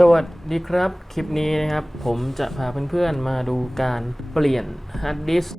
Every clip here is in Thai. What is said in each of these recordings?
สวัสดีครับ คลิปนี้นะครับ ผมจะพาเพื่อนๆมาดูการเปลี่ยนฮาร์ดดิสก์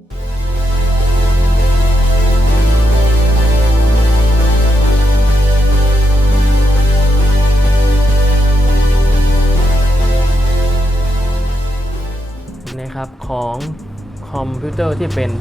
นะครับของคอมพิวเตอร์ที่เป็น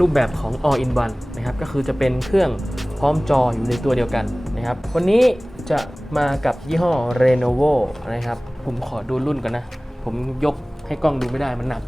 รูปแบบของ all in one นะครับ ก็คือจะเป็นเครื่องพร้อมจออยู่ในตัวเดียวกันนะครับ วันนี้ จะมากับยี่ห้อ Lenovo นะครับ ผมขอดูรุ่นก่อนนะ ผมยกให้กล้องดูไม่ได้มันหนัก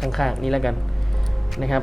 ข้างๆ นี้แล้วกันนะครับ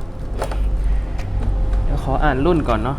เดี๋ยวขออ่านรุ่นก่อนเนาะ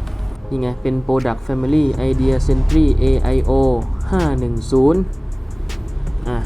นี่ไง เป็น Product Family Idea Century AIO 510 อะ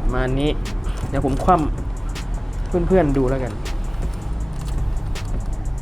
ประมานี้ เดี๋ยวผมคว่ำเพื่อนๆดูแล้วกัน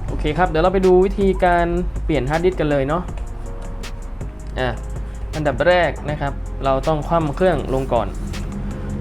โอเคครับ เดี๋ยวเราไปดูวิธีการเปลี่ยนฮาร์ดดิสก์กันเลยเนาะ อะอันดับแรกนะครับ เราต้องคว่ำเครื่องลงก่อน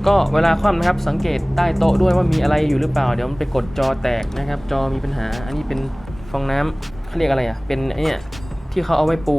ก็เวลาคว่ำนะครับ สังเกตใต้โต๊ะด้วยว่ามีอะไรอยู่หรือเปล่า เดี๋ยวมันไปกดจอแตกนะครับ จอมีปัญหา อันนี้เป็นฟองน้ำเขาเรียกอะไรอะ เป็นไอ้นี่ที่เขาเอาไว้ปู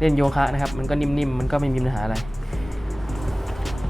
เล่นโยคะนะครับ มันก็นิ่มๆ มันก็ไม่มีปัญหาอะไร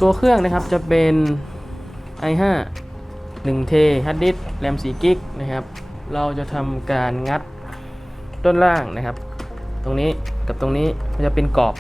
ตัวเครื่องนะครับจะเป็น i5 1 t ฮาร์ดดิสก์แรม4กิกนะครับ เราจะทำการงัดต้นล่างนะครับ ตรงนี้ กับตรงนี้มันจะเป็นกรอบ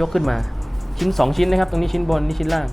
ยกขึ้นมา ชิ้น 2 ชิ้นนะครับ ตรงนี้ชิ้นบนนี่ชิ้นล่าง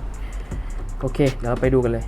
โอเคเดี๋ยวเราไปดูกันเลย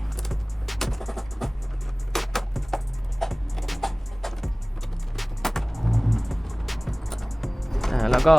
อ่าแล้วก็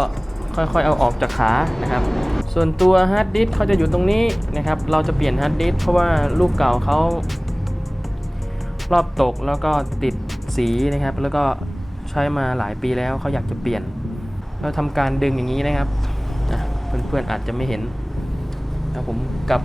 ค่อยๆเอาออกจากขานะครับ ส่วนตัวฮาร์ดดิสก์เขาจะอยู่ตรงนี้นะครับ เราจะเปลี่ยนฮาร์ดดิสก์เพราะว่าลูกเก่าเขารอบตกแล้วก็ติดสีนะครับ แล้วก็ใช้มาหลายปีแล้วเขาอยากจะเปลี่ยน เราทำการดึงอย่างนี้นะครับเพื่อนๆอาจจะไม่เห็นแต่ผมกลับ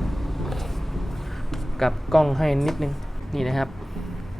กลับกล้องให้นิดนึงนี่นะครับ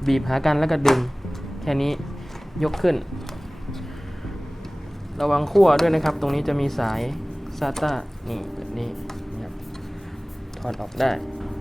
บีบหากันแล้วก็ดึง แค่นี้ยกขึ้น ระวังขั้วด้วยนะครับ ตรงนี้จะมีสาย SATA นี่แบบนี้นะครับถอดออกได้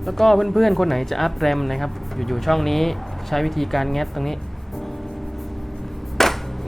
แล้วก็เพื่อนๆ คนไหนจะอัพแรมนะครับ อยู่ๆช่องนี้ใช้วิธีการแงะตรงนี้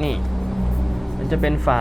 นี่ จะเป็นฝา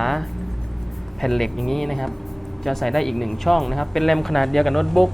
แผ่นเหล็กอย่างนี้นะครับ จะใส่ได้อีกหนึ่งช่องนะครับ เป็นแรมขนาดเดียวกับโน้ตบุ๊ก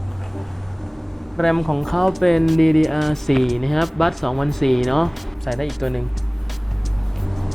แรมของเขาเป็น DDR4 นะครับบัส2004เนาะใส่ได้อีกตัวหนึ่ง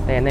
แต่ใน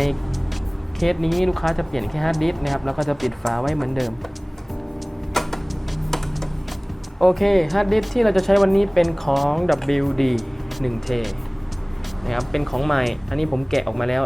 เคสนี้ลูกค้าจะเปลี่ยนแค่ฮาร์ดดิสก์นะครับ แล้วก็จะปิดฝาไว้เหมือนเดิม โอเคฮาร์ดดิสก์ที่เราจะใช้วันนี้เป็นของ WD 1 t นะครับ เป็นของใหม่ อันนี้ผมแกะออกมาแล้ว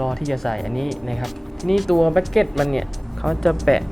รอที่จะใส่อันนี้นะครับ นี้ตัวแบ็กเก็ตมันเนี่ยเขาจะแปะ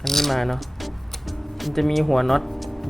อันนี้มาเนาะ มันจะมีหัวน็อต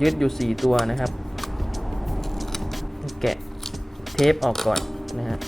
ยึดอยู่ 4 ตัวนะครับ แกะเทปออกก่อนนะฮะ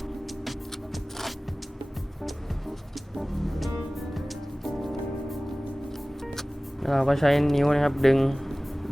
เราก็ใช้นิ้วนะครับดึง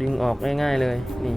ดึงออกง่ายๆเลยนี่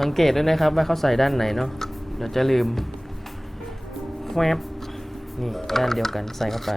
สังเกตด้วยนะครับว่าเขาใส่ด้านไหนเนาะ เดี๋ยวจะลืมแวบนี่ด้านเดียวกันใส่เข้าไป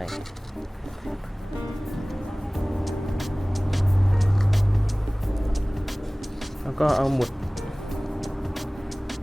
แล้วก็เอาหมุด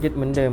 ยึดเหมือนเดิม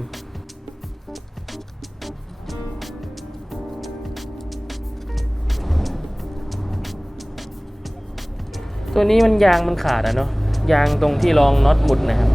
ตัวนี้มันยางมันขาดอะเนาะยางตรงที่รองน็อตหมุดนะครับ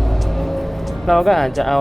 เราก็อาจจะเอา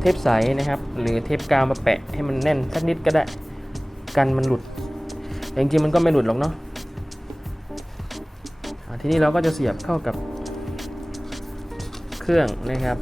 เทปใสนะครับ หรือเทปกาวมาแปะให้มันแน่นสักนิดก็ได้ กันมันหลุดแต่จริงๆมันก็ไม่หลุดหรอกเนาะทีนี้เราก็จะเสียบเข้ากับเครื่องนะครับ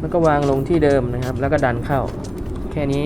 แล้วก็วางลงที่เดิมนะครับ แล้วก็ดันเข้า แค่นี้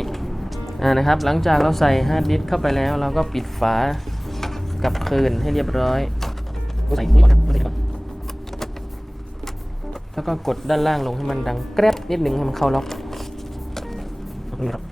นะครับ หลังจากเราใส่ฮาร์ดดิสเข้าไปแล้ว เราก็ปิดฝา กลับคืนให้เรียบร้อยใส่ก่อนนะแล้วก็กดด้านล่างลงให้มันดังแกรบนิดนึงให้มันเข้าล็อกนี่ครับ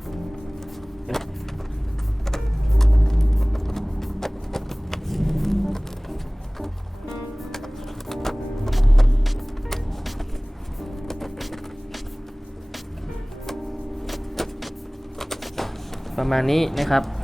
ประมาณนี้นะครับ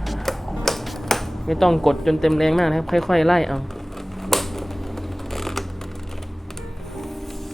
ไม่ต้องกดจนเต็มแรงมากนะครับ ค่อย ๆ ไล่เอา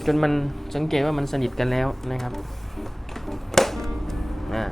จนมันสังเกตว่ามันสนิทกันแล้วนะครับอ่า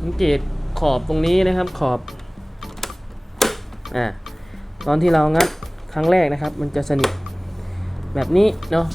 สังเกตขอบตรงนี้นะครับขอบอ่าตอนที่เรางัดครั้งแรกนะครับ มันจะสนิทแบบนี้เนาะ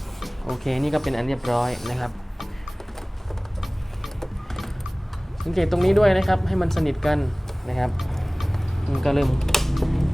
โอเคนี่ก็เป็นอันเรียบร้อยนะครับ สังเกตตรงนี้ด้วยนะครับ ให้มันสนิทกันนะครับ มันก็เริ่ม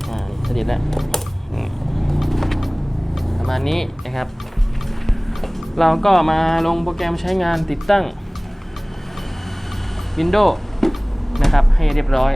อ่าสนิทแล้วประมาณนี้นะครับ เราก็มาลงโปรแกรมใช้งานติดตั้ง Windows นะครับ ให้เรียบร้อย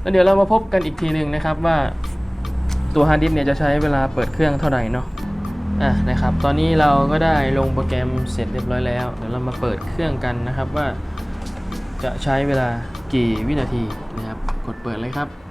แล้วเดี๋ยวเรามาพบกันอีกทีหนึ่งนะครับว่าตัวฮาร์ดดิสเนี่ยจะใช้เวลาเปิดเครื่องเท่าไหร่เนาะอะนะครับ ตอนนี้เราก็ได้ลงโปรแกรมเสร็จเรียบร้อยแล้ว เดี๋ยวเรามาเปิดเครื่องกันนะครับว่าจะใช้เวลากี่วินาทีนะครับ ดเปิดเลยครับ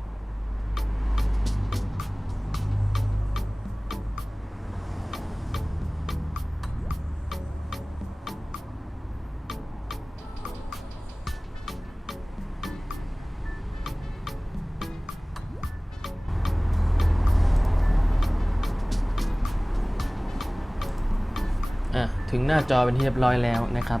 ถึงหน้าจอเป็นที่เรียบร้อยแล้วนะครับ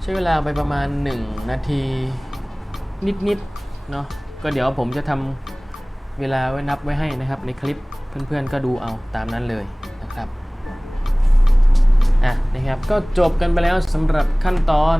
ใช้เวลาไปประมาณ 1 นาทีนิดๆเนาะก็เดี๋ยวผมจะทำเวลาไว้นับไว้ให้นะครับ ในคลิปเพื่อนๆก็ดูเอาตามนั้นเลยนะครับอะนะครับก็จบกันไปแล้วสำหรับขั้นตอน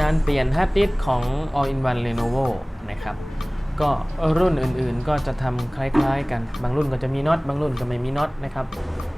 การเปลี่ยนฮาร์ดดิสก์ของ All in One Lenovo นะครับ ก็รุ่นอื่นๆก็จะทำคล้ายๆ กัน บางรุ่นก็จะมีน็อต บางรุ่นก็ไม่มีน็อตนะครับ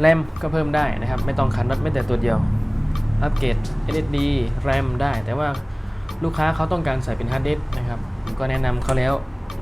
แรมก็เพิ่มได้นะครับ ไม่ต้องขันน็อตไม่แต่ตัวเดียว อัปเกรด SSD แรมได้ แต่ว่าลูกค้าเขาต้องการใส่เป็นฮาร์ดดิสนะครับผมก็แนะนำเขาแล้ว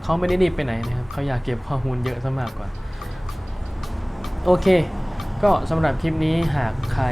เขาไม่ได้รีบไปไหนนะครับเขาอยากเก็บข้อมูลเยอะซะมากกว่า โอเค ก็สำหรับคลิปนี้หากใคร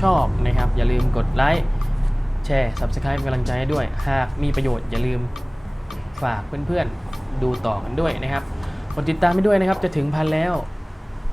ชอบนะครับ อย่าลืมกดไลค์แชร์ Subscribe เป็นกำลังใจให้ด้วย หากมีประโยชน์อย่าลืม ฝากเพื่อนๆดูต่อกันด้วยนะครับกดติดตามไปด้วยนะครับ จะถึงพันแล้ว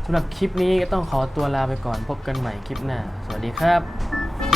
สำหรับคลิปนี้ก็ต้องขอตัวลาไปก่อนพบกันใหม่คลิปหน้า สวัสดีครับ